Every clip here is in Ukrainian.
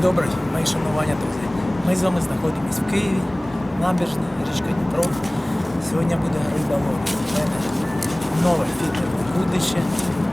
День добрий, мої шанування, друзі. Ми з вами знаходимося в Києві, набережна, річка Дніпро. Сьогодні буде риба ловля. У мене нове фідерне вудище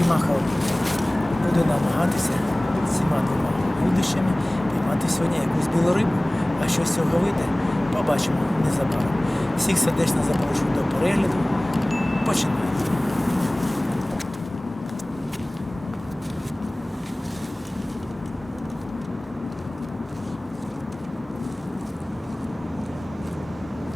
і махал. Буду намагатися цими двома вудищами піймати сьогодні якусь білу рибу. А що з цього вийде, побачимо незабаром. Всіх сердечно запрошую до перегляду. Починаємо.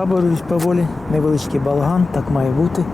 Отаборюсь поволі, невеличкий балаган, так має бути.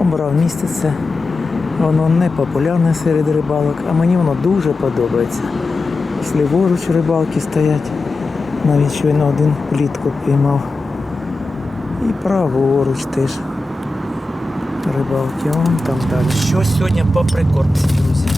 Обрав місце це. Воно не популярне серед рибалок, а мені воно дуже подобається. Ось Ліворуч рибалки стоять. Навіть щойно один плітку піймав. І праворуч теж рибалки. Вон там далі. Що сьогодні по прикормці, друзі?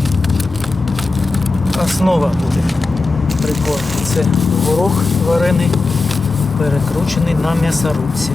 Основа буде прикормки. Це горох варений перекручений на м'ясорубці.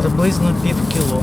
Приблизно пів кіло.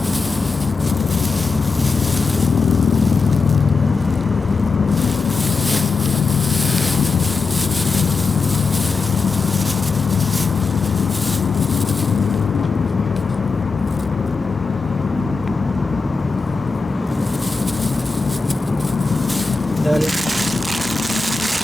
Далі.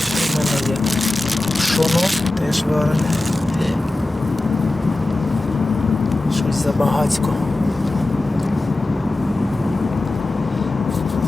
Що в мене є? Пшоно теж варене. Щось забагацько.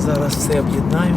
Зараз все об'єднаю.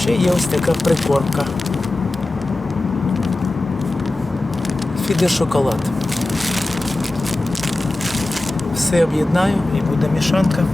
Ще є ось така прикормка. Фідер шоколад. Все об'єднаю і буде мішанка.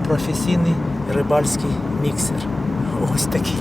Професійний рибальський міксер. Ось такий.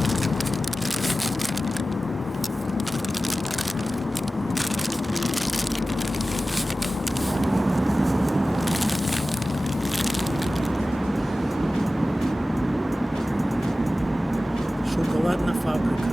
Шоколадна фабрика.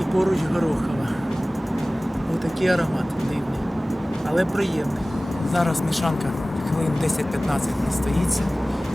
І поруч горохова. Отакий аромат дивний, але приємний. Зараз мішанка 10-15 настоїться.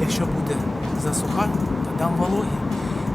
Якщо буде засуха, то дам вологі.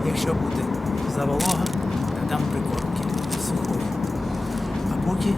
Якщо буде заволога, то дам прикормки сухої. А поки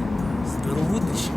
зберу вудище.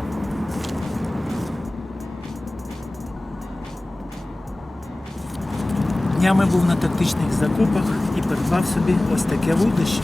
Днями був на тактичних закупах і придбав собі ось таке вудище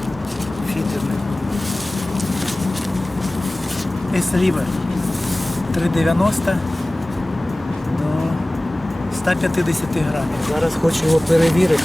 фідерне. S-River 390 до 150 грамів. Зараз хочу його перевірити,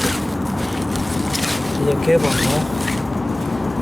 яке воно,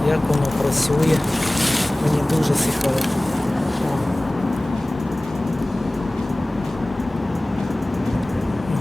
як воно працює. Мені дуже цікаво.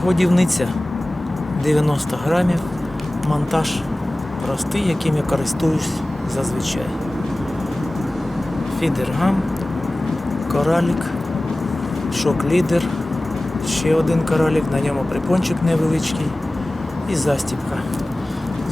Годівниця 90 грамів. Монтаж простий, яким я користуюсь зазвичай. Фідергам, коралік, шок-лідер, ще один королік, на ньому припончик невеличкий і застіпка.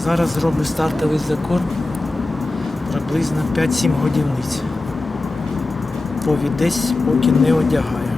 Зараз зроблю стартовий закорм приблизно 5-7 годівниць. Повідесь, поки не одягаю.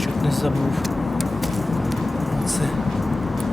Чуть не забув. Оце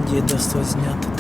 дідовство зняти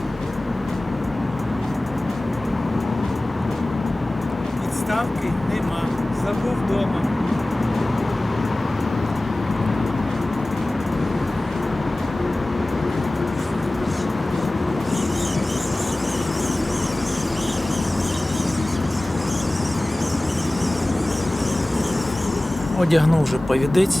Одягнув вже повідець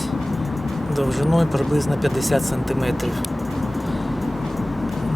довжиною приблизно 50 см.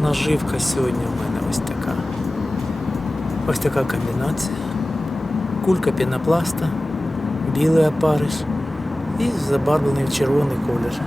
Наживка сьогодні у мене ось така. Ось така комбінація. Кулька пінопласта, білий опариш і забарвлений в червоний колір.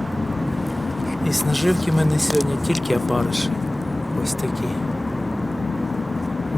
Із наживки в мене сьогодні тільки опариші. Ось такі.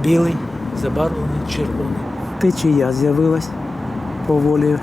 Білий забарвлений червоний. Течія з'явилась поволі.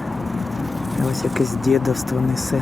Ось якесь дідовство несе.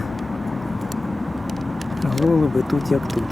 Голуби тут як тут.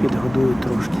Підгодую трошки.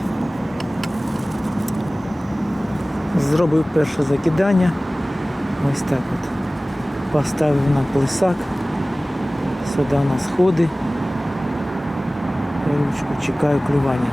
Зробив перше закидання. Ось так от. Поставив на плесак. Сюди на сходи. Ручку чекаю клювання.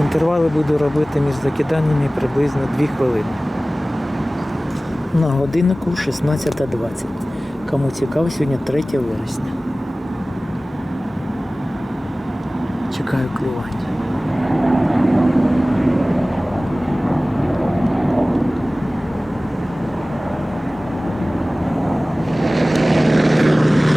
Інтервали буду робити між закиданнями приблизно 2 хвилини. На годиннику 16.20. Кому цікаво, сьогодні 3 вересня. Чекаю клювання.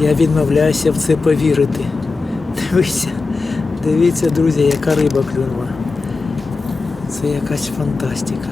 Я відмовляюся в це повірити. Дивіться, дивіться, друзі, яка риба клюнула. Це якась фантастика.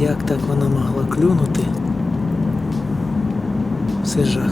Як так вона могла клюнути? Це жах.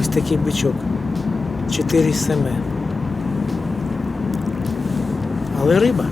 Ось такий бичок. 4 з 7. Але риба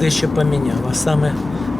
дещо поміняв, а саме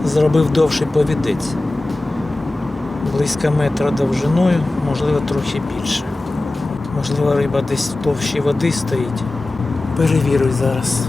зробив довший повідець. Близько метра довжиною, можливо, трохи більше. Можливо, риба десь в товщі води стоїть. Перевірю зараз.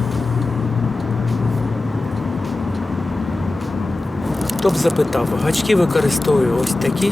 Хто б запитав, гачки використовую ось такі.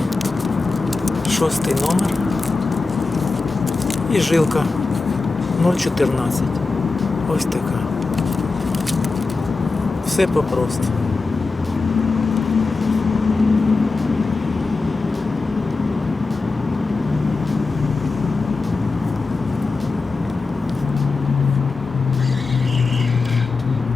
Шостий номер. І жилка 0,14. Ось така. Все попросту.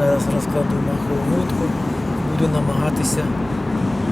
Зараз розкладу махову вудку, буду намагатися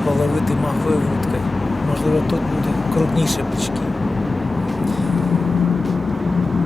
половити маховою вудкою. Можливо, тут буде крупніше.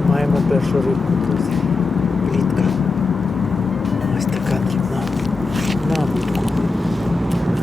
Маємо першу рибку, друзі. Плітка. Ось така дрібна. На вудку.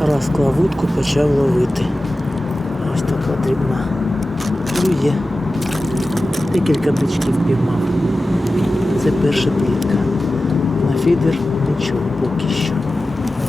Розклав вудку, почав ловити. Ось така дрібна. Клює. Декілька бичків піймав. Це перша плітка. На фідер нічого поки що.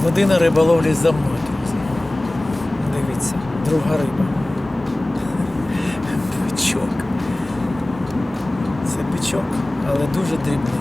Година риболовлі за мною, друзі. Дивіться, друга риба. Бичок. Це бичок, але дуже дрібний.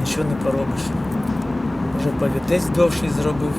Нічого не поробиш. Вже повітець довший зробив.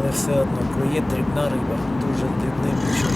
Але все одно клює дрібна риба. Дуже дрібний бичок.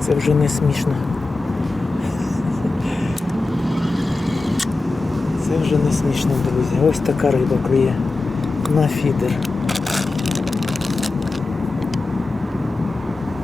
Це вже не смішно. Це вже не смішно, друзі. Ось така риба клює на фідер.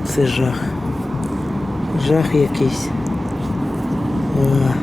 Це жах. Жах якийсь. А,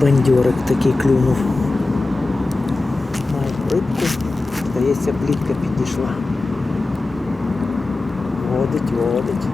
бандьорик такий клюнув. Маю рибку. Здається, плітка підійшла. Водить, водить.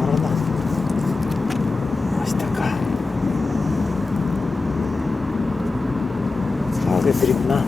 Гарно. Ось така. Але дрібна.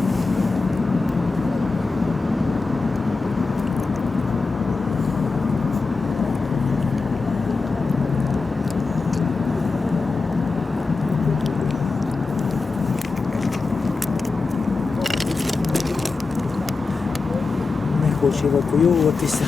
Не хоче евакуйовуватися.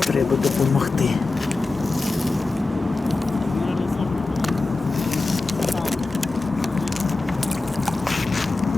Треба допомогти.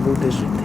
Буде жити.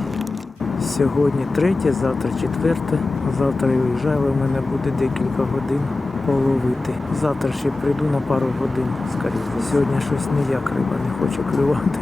Сьогодні третє, завтра четверте. Завтра я виїжджаю, але в мене буде декілька годин половити. Завтра ще прийду на пару годин, скоріше. Сьогодні щось ніяк риба не хоче клювати.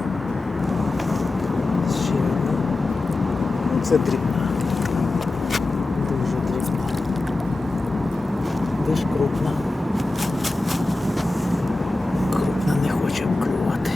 Ще одна. Ну, Це дрібна. Дуже дрібна. Де ж крупна? Крупна не хоче клювати.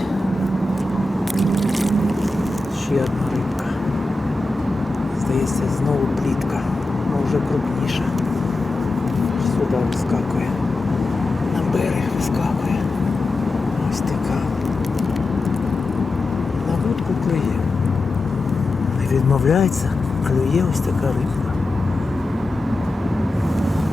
Ще одна рибка. Здається, знову плітка, але вже крупніша. Сюди вискакує. На берег вискакує. Ось така. На вудку клює. Не відмовляється, клює ось така рибка.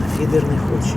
На фідер не хоче.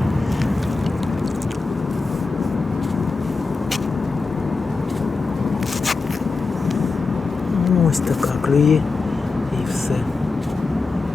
Ось така клює і все.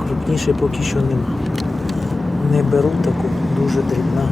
Крупніше поки що нема. Не беру таку дуже дрібна.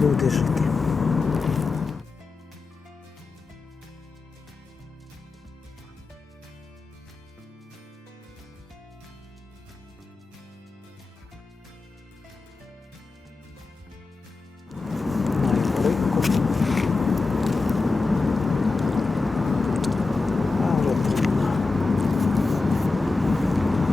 Буде жити.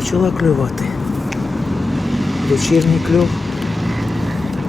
Почала клювати. Вечірній кльов.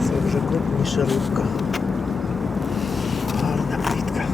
Це вже крупніша рибка. Гарна плітка.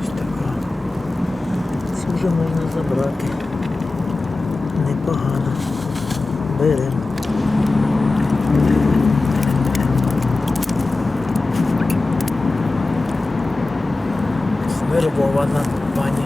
Ось така. Цю вже можна забрати. Непогано. Беремо. Знервована пані.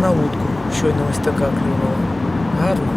На вудку щойно ось така клювала. Гарно.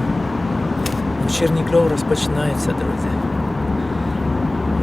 Вечірній кльов розпочинається, друзі.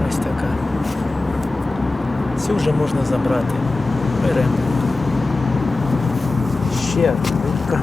Ось така. Цю вже можна забрати. Беремо. Ще одна.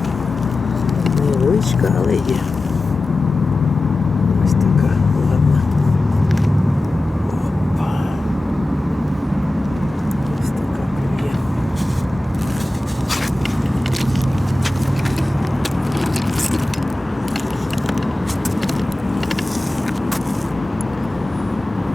Невеличка, але є. Ось така ладна. Опа. Ось така клює.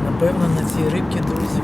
Напевно, на цій рибці, друзі,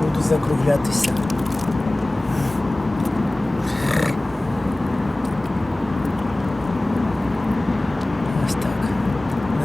буду закруглятися. Ось так.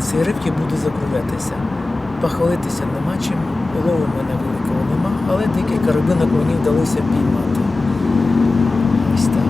На цій рибці буду закруглятися. Похвалитися нема чим, улову в мене великого нема, але декілька рибинок мені вдалося піймати. Ось так.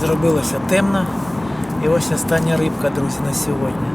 Зробилося темно. І ось остання рибка, друзі, на сьогодні.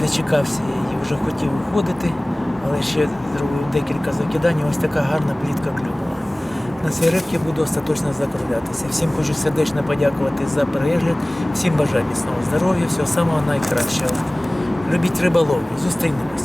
Дочекався її, вже хотів уходити, але ще зробив декілька закидань. Ось така гарна плітка клюнула. На цій рибці буду остаточно закруглятися. Всім хочу сердечно подякувати за перегляд. Всім бажаю міцного здоров'я, всього самого найкращого. Любіть риболовлю, зустрінемось.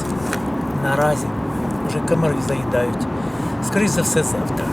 Наразі вже комари заїдають. Скоріше за все завтра.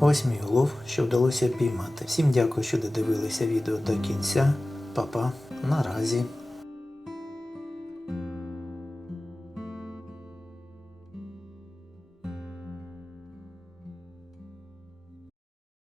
Ось мій улов, що вдалося піймати. Всім дякую, що додивилися відео до кінця. Па-па. Наразі.